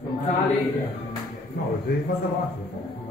Frontali. No, lo devi fare davanti.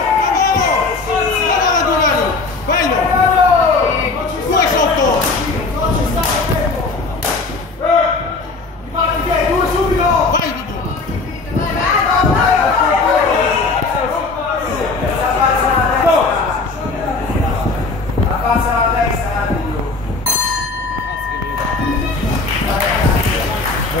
は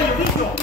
い、よりいいよ。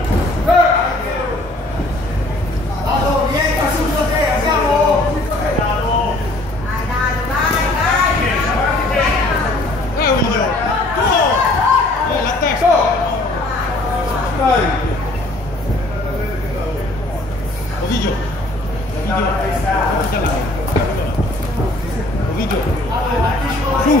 Goed.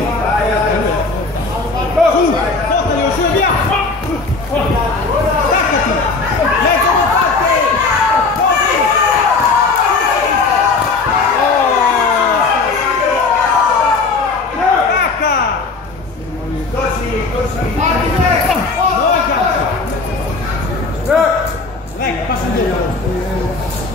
Goed.